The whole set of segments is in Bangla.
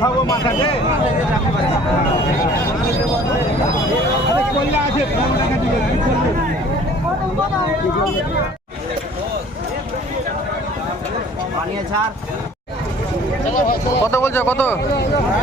খাব মাথাতে। আছে কত বলছো কত?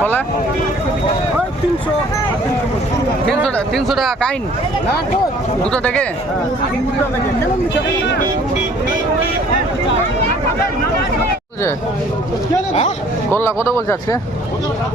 কলা তিনশো তিনশো টাকা তিনশো টাকা কাইন? দুটো থেকে? বলছে? করলা কত বলছে আজকে?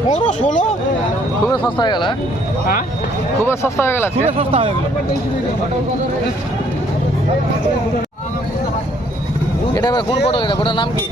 পনেরো ষোলো খুবই সস্তা হয়ে গেল হ্যাঁ? খুবই সস্তা হয়ে গেল আজকে? সস্তা হয়ে গেল এটা এবার কোন পটল এটা? ওটার নাম কি?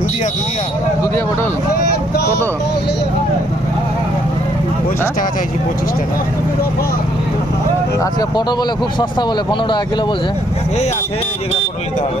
দুধিয়া দুধিয়া। দুধিয়া পটল কত? পঁচিশ হ্যাঁ? টাকা চাইছি পঁচিশ টাকা। আজকে পটল বলে খুব সস্তা বলে পনেরো টাকা কিলো বলছে। এই আছে যেগুলো পটল নিতে হবে।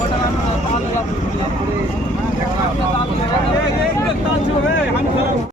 কটা লাভ লাভ করে